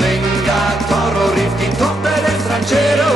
Venga Toro, rief die Tochter des Ranchero,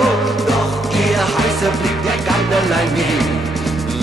doch ihr heißer blieb der Gandelein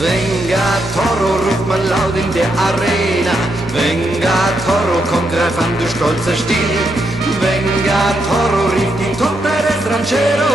Venga Toro ruft man laut in der Arena, Venga Toro, komm greif an, du stolzer Stier. Vengatoro rief die Tochter des Ranchero,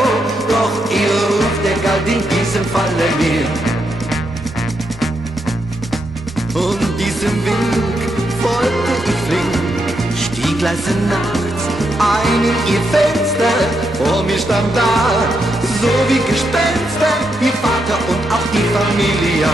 doch ihr Ruf, der galt in diesem Falle mir. Und diesem Wind stieg leise nachts ein in ihr Fenster. Vor mir stand da, so wie Gespenster, ihr Vater und auch die Familie.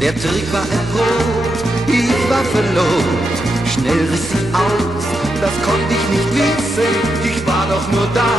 Der Trick war erprobt, ich war verlobt. Schnell riss ich aus, das konnte ich nicht wissen. Ich war doch nur da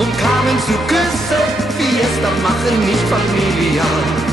und kamen zu küssen. Fiesta machen, nicht Familia.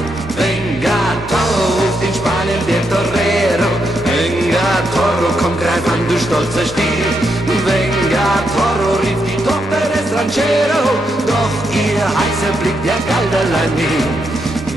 Stolzer Stier. Venga Toro rief die Tochter des Ranchero. Doch ihr heißer Blick, der galt allein mir.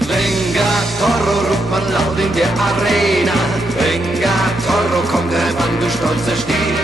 Venga Toro ruft man laut in der Arena. Venga Toro, komm greif an, du stolzer Stier.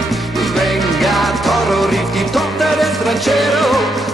Venga Toro rief die Tochter des Ranchero.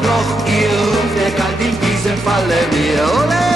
Doch ihr Ruf, der galt in diesem Falle mir. Ole!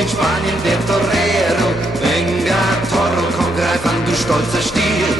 In Spanien der Torero. Venga Toro, komm greif an, du stolzer Stier.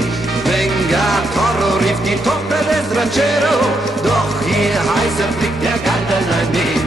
Venga Toro rief die Tochter des Ranchero. Doch hier heißer Blick der galt allein mir.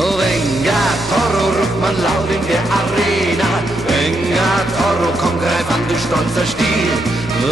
Oh, Venga Toro ruft man laut in der Arena. Venga Toro, komm greif an, du stolzer Stier.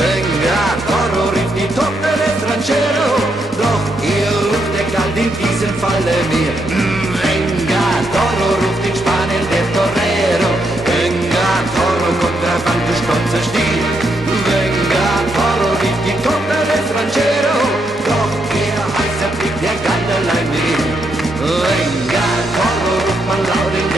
Venga Toro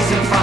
reason for